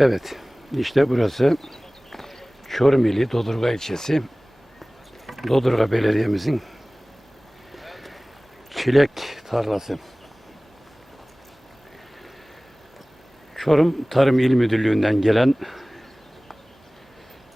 Evet, işte burası Çorum ili Dodurga ilçesi. Dodurga Belediye'mizin çilek tarlası. Çorum Tarım İl Müdürlüğü'nden gelen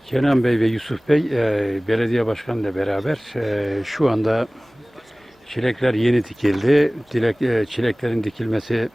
Kenan Bey ve Yusuf Bey e, belediye başkanı ile beraber e, şu anda çilekler yeni dikildi. Dilek, e, çileklerin dikilmesi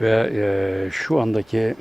ve e, şu andaki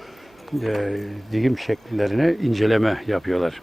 e, dikim şekillerine inceleme yapıyorlar.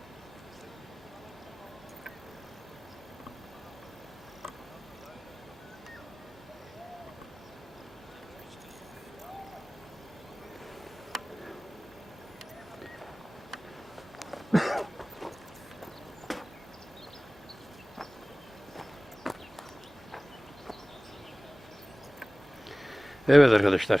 Evet arkadaşlar.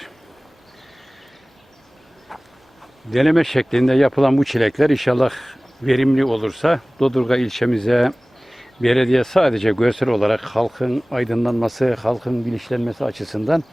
Deneme şeklinde yapılan bu çilekler inşallah verimli olursa Dodurga ilçemize belediye sadece görsel olarak halkın aydınlanması, halkın bilinçlenmesi açısından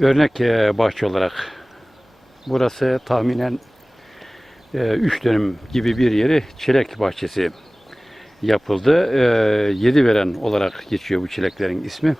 örnek e, bahçe olarak burası tahminen 3 dönüm gibi bir yeri çilek bahçesi yapıldı. 7 veren olarak geçiyor bu çileklerin ismi.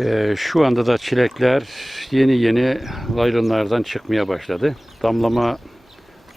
Ee, şu anda da çilekler yeni yeni laylonlardan çıkmaya başladı. Damlama,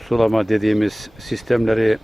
sulama dediğimiz sistemleri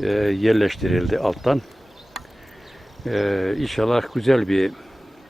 e, yerleştirildi alttan. Ee, inşallah güzel bir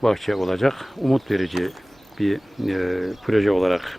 bahçe olacak. Umut verici bir e, proje olarak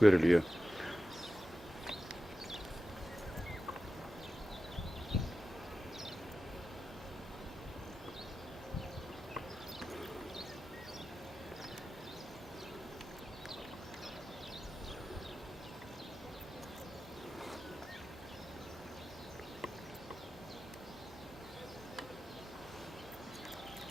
görülüyor.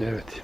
Evet.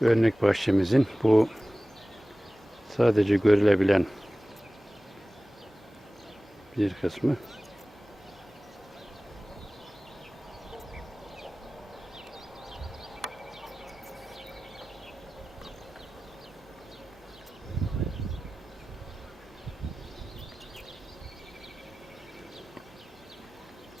Örnek bahçemizin bu sadece görülebilen bir kısmı.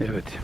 Evet.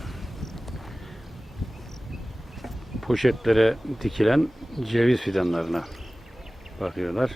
Poşetlere dikilen ceviz fidanlarına bakıyorlar.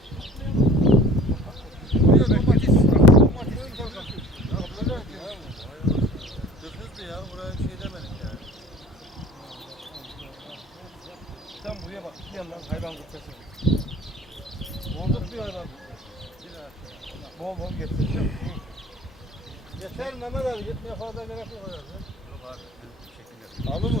Alır mı?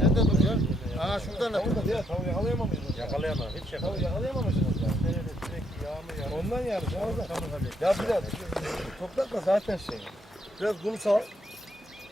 Sen de dur ya. Aa şuradan ne? Tavuğu ya tavuğu yakalayamamışsın. Yakalayamam. Hiç yakalayamam. Tavuğu yakalayamamışsınız ya. Sürekli yağmur yağmur. Ondan yani. Ya biraz toprakla zaten şey. Biraz kumsal.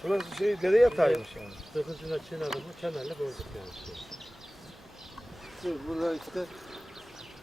Burası şey dere yatağıymış yani. Dokuzuna çiğnedim mi kemerle bozduk yani. Burada işte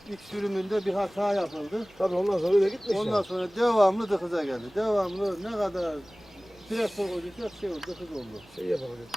ilk sürümünde bir hata yapıldı. Tabii ondan sonra öyle gitmiş Ondan yani. sonra devamlı dıkıza geldi. Devamlı ne kadar biraz koyduysa şey oldu, dıkız oldu. Şey yapabilir.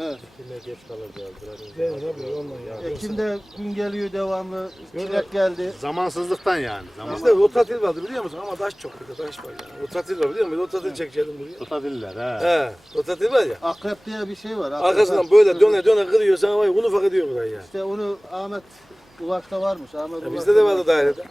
Evet. Kimler geç biraz önce. Değil mi? Ne bileyim ondan ya. Ekim'de gün geliyor devamlı, çilek geldi. Zamansızlıktan yani. Zaman. Bizde rotatil vardı biliyor musun? Ama taş çok bir de taş var yani. Rotatil var biliyor musun? Rotatil çekeceğim buraya. Tutadiller ha. He, rotatil var ya. Akrep diye bir şey var. akrep. Arkasından böyle döne döne kırıyor sana var ya un ufak ediyor burayı ya. İşte onu Ahmet Uvak'ta varmış. Ahmet ya Uvak'ta bizde de vardı dairede.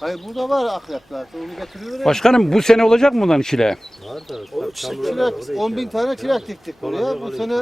Hayır burada var akrep zaten. Onu getiriyorlar. Başkanım bu sene olacak mı bundan çile? Var da. O Çilek, orada 10 bin tane çilek diktik buraya. Bu sene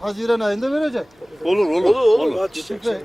Haziran ayında verecek. Olur olur. Olur olur. Ha, çiçek. Yusuf Bey,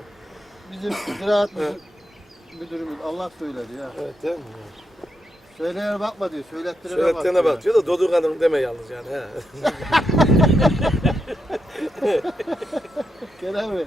bizim ziraat müdür- müdürümüz Allah söyledi ya. Evet değil mi? Söyleyene bakma diyor, söylettirene bak. Söylettiğine diyor. bak diyor da Dodur Hanım deme yalnız yani. He. Gene mi?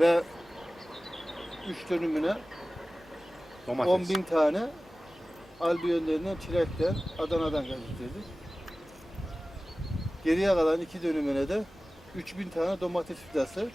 Ve üç dönümüne Domates. 10 bin tane albiyonlarından, çilekten, Adana'dan getirdik. Geriye kalan iki dönümüne de 3000 tane domates fidası,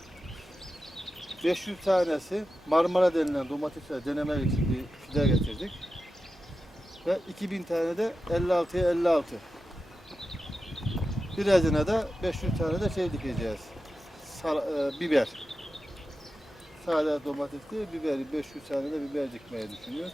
500 tanesi Marmara denilen domatesler denemek için bir fide getirdik. Ve 2000 tane de 56'ya 56. Birazına da 500 tane de şey dikeceğiz. Sal- e, biber. Sade domates değil, biber, 500 tane de biber dikmeyi düşünüyoruz.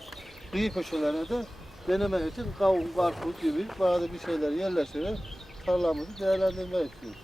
Kıyı köşelerine de denemek için kavun, karpuz gibi bazı bir şeyler yerleştirerek tarlamızı değerlendirmek istiyoruz.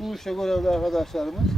Bu işe görevli arkadaşlarımız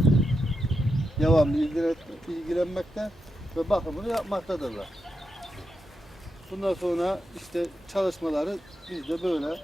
devamlı ilgilen, ilgilenmekte ve bakımını yapmaktadırlar. Bundan sonra işte çalışmaları biz de böyle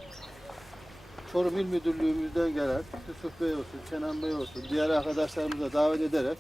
Çorum İl Müdürlüğümüzden gelen Yusuf Bey olsun, Kenan Bey olsun, diğer arkadaşlarımıza davet ederek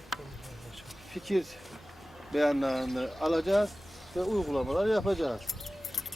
fikir beyanlarını alacağız ve uygulamalar yapacağız.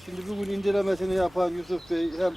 Şimdi bugün incelemesini yapan Yusuf Bey hem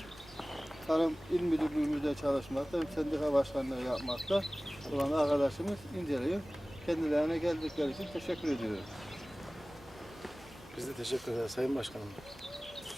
Tarım İl Müdürlüğümüzde çalışmakta hem sendika başkanlığı yapmakta olan arkadaşımız inceliyor. Kendilerine geldikleri için teşekkür ediyoruz. Biz de teşekkür ederiz Sayın Başkanım.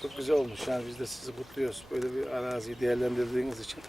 Çok güzel olmuş yani biz de sizi kutluyoruz. Böyle bir araziyi değerlendirdiğiniz için.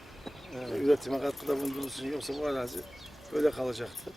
Ee, Üretime katkıda bulunduğunuz için yoksa bu arazi böyle kalacaktı.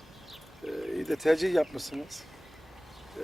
Ee, iyi de tercih yapmışsınız. Ee,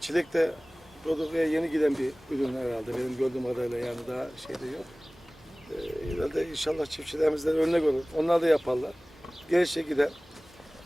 çilek de Rodoka'ya yeni giden bir ürün herhalde benim gördüğüm kadarıyla yani daha şeyde yok. Ee, ileride inşallah çiftçilerimizden örnek olur. Onlar da yaparlar. Gelişe gider.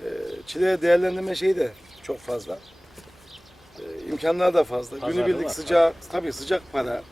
Ee, çileğe değerlendirme şeyi de çok fazla. Ee, imkanlar da fazla. Pazarı Günübirlik sıcak, tabii sıcak para.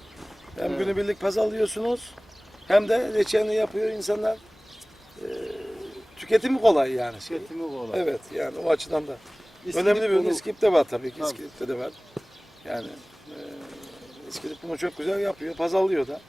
Hem Evet. günübirlik pazarlıyorsunuz hem de reçelini yapıyor insanlar. Ee, tüketimi kolay yani. Tüketimi kolay. Evet yani o açıdan da. İskilip Önemli bir bunu- İskilip de var tabii ki. Tabii. İskilip'te de var. Yani e, İskilip bunu çok güzel yapıyor. Pazarlıyor da.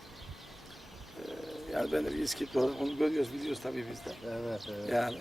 Yani ben de bir İskilip olarak onu görüyoruz, biliyoruz tabii biz de. Evet, evet. Yani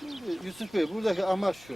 Şimdi Yusuf Bey buradaki amaç şu.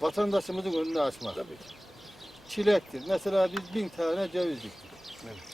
Vatandaşımızın önünü açmak. tabii ki. Çilektir. Mesela biz bin tane ceviz diktik.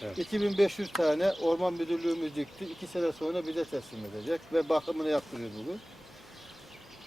evet. 2500 tane orman müdürlüğümüz dikti. İki sene sonra bize teslim edecek ve bakımını yaptırıyor bugün.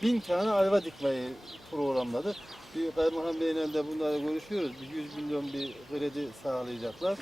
Bin tane ayva dikmeyi programladık. Bir Kaymakam Bey'le de bunları görüşüyoruz. Bir 100 milyon bir kredi sağlayacaklar.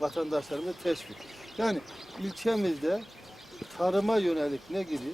Vatandaşlarımıza teşvik. Yani ilçemizde tarıma yönelik ne gibi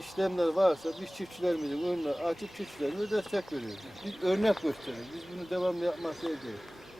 işlemler varsa biz çiftçilerimizin önüne açıp çiftçilerimize destek veriyoruz. Biz örnek gösteriyoruz. Biz bunu devamlı yapmak gerekiyor.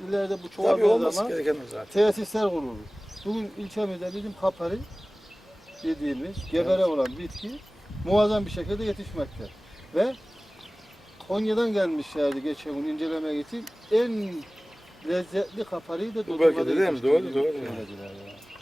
İleride bu çoğaldığı zaman tesisler kurulur. Bugün ilçemizde bizim kapari dediğimiz gebere olan bitki muazzam bir şekilde yetişmekte. Ve Konya'dan gelmişlerdi geçen gün incelemek için en lezzetli kapariyi de Bu bölgede değil mi? Doğru, doğru.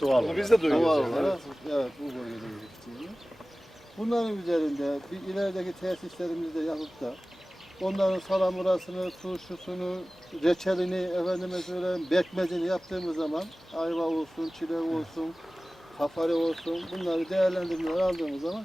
Doğal. Bunu biz de duyuyoruz. Doğal yani. olarak evet bu bölgede. Bunların üzerinde bir ilerideki tesislerimizde yapıp da onların salamurasını, turşusunu, reçelini, efendime söyleyeyim, bekmezini yaptığımız zaman ayva olsun, çilek olsun, kafare olsun bunları değerlendirmeler aldığımız zaman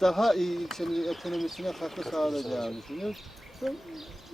daha iyi ilçemizin ekonomisine katkı sağlayacağını düşünüyoruz. Ve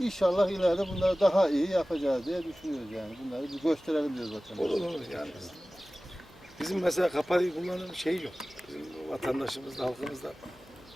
İnşallah ileride bunları daha iyi yapacağız diye düşünüyoruz yani. Bunları bir gösterelim diyoruz vatandaşa. Olur olur yani. Bizim mesela kaparayı kullanan şey yok. Bizim vatandaşımızda, halkımızda.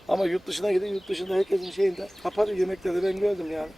Ama yurt dışına gidin, yurt dışında herkesin şeyinde kapari yemekleri ben gördüm yani.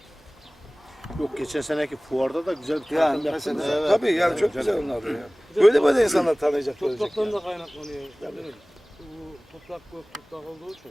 Yok geçen seneki fuarda da güzel bir Yani tanıtım mesela, yaptınız. Evet. tabii yani çok güzel onlar da yani. Böyle böyle insanlar tanıyacak, görecek Topraktan yani. da kaynaklanıyor. Bilirim. Bu toprak gök toprak olduğu için.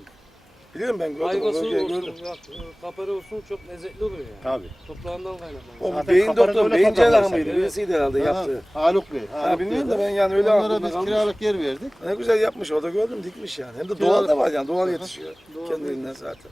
Biliyorum ben gördüm, o Ayvası olsun, gördüm. ya, kapari olsun çok lezzetli oluyor yani. Tabii. Toprağından kaynaklanıyor. O Zaten beyin doktoru, beyin cerrahı fotoğraflar mıydı? Birisiydi herhalde Aha, yaptı. Haluk Bey. Ha bilmiyorum da ben yani öyle Onlara aklımda biz kalmış. kiralık yer verdik. Ne güzel yapmış, orada gördüm dikmiş yani. Hem de doğal da var yani, doğal yetişiyor. Doğal Kendiliğinden zaten.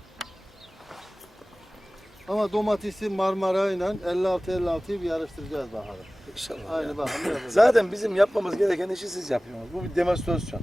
Ama domatesi Marmara ile 56-56'yı bir yarıştıracağız bakalım. İnşallah. Aynı yani. bakalım. Zaten bizim yapmamız gereken işi siz yapıyorsunuz. Bu bir demonstrasyon.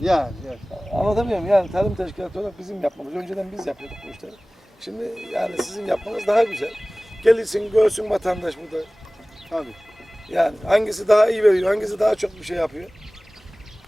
Yani, yani. Anlatabiliyor muyum? Yani tarım teşkilatı olarak bizim yapmamız. Önceden biz yapıyorduk bu işleri. Şimdi yani sizin yapmanız daha güzel. Gelirsin görsün vatandaş burada. Tabii. Yani hangisi daha iyi veriyor, hangisi daha çok bir şey yapıyor.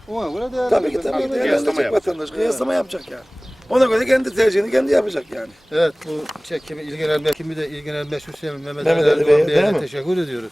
Ona göre değerli. Tabii ki tabii Tabii, ki kıyaslama yapacak. vatandaş. Kıyaslama yapacak yani. Ona göre kendi tercihini kendi yapacak yani. Evet bu çekimi İlgenel Bekim'i de İlgenel Meşhur Hüseyin Mehmet, Mehmet Ali Bey'e, teşekkür ediyoruz.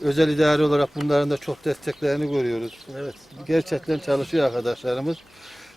Özel idare olarak bunların da çok desteklerini görüyoruz. Evet. Gerçekten çalışıyor arkadaşlarımız.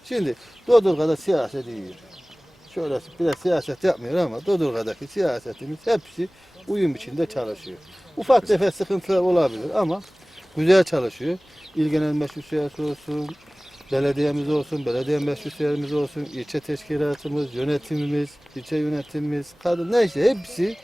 Şimdi Dodurga'da siyaset iyi. Şöyle biraz siyaset yapmıyor ama Dodurga'daki siyasetimiz hepsi uyum içinde çalışıyor. Ufak tefek sıkıntılar olabilir ama güzel çalışıyor. Meşhur siyasi olsun, belediyemiz olsun, belediye meşruiyetimiz olsun, ilçe teşkilatımız, yönetimimiz, ilçe yönetimimiz, kadın neyse hepsi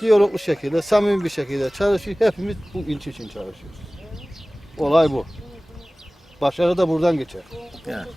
diyaloglu şekilde, samimi bir şekilde çalışıyor. Hepimiz bu ilçe için çalışıyoruz. Olay bu. Başarı da buradan geçer. Yani.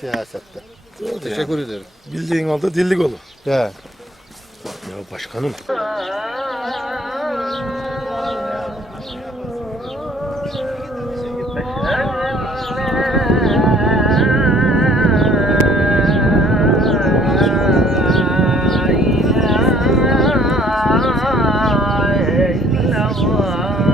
Siyasette. Teşekkür ederim. Bildiğin oldu, dillik olur. Yani. Ya başkanım.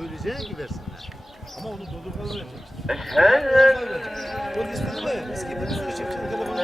Söyleyeceğin gibi versinler. Ama onu dolu vereceksin. O listede de eski bir sürü çiftçinin telefonu.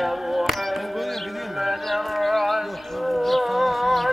Ben böyle biliyorum.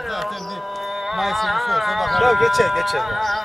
Zaten bir Mayıs ilgisi olsa bakalım. Ya geçer, geçer.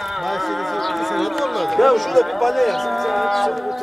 Ya şurada bir bale yazsın, sen hepsini o